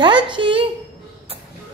Chachi,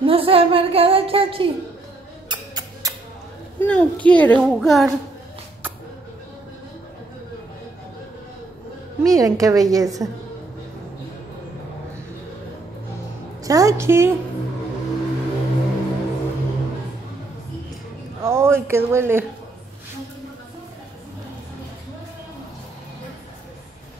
no sea amargada, Chachi. No quiere jugar. Miren qué belleza. Chachi. Ay, que duele.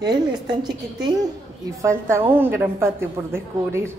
Él es tan chiquitín y falta un gran patio por descubrir.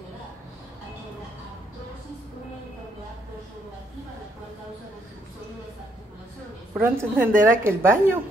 Pronto entenderá que el baño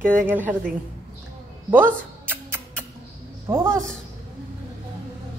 queda en el jardín. ¿Vos? ¿Vos?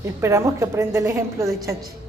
Esperamos que aprenda el ejemplo de Chachi.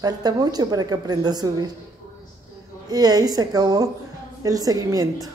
Falta mucho para que aprenda a subir. Y ahí se acabó el seguimiento.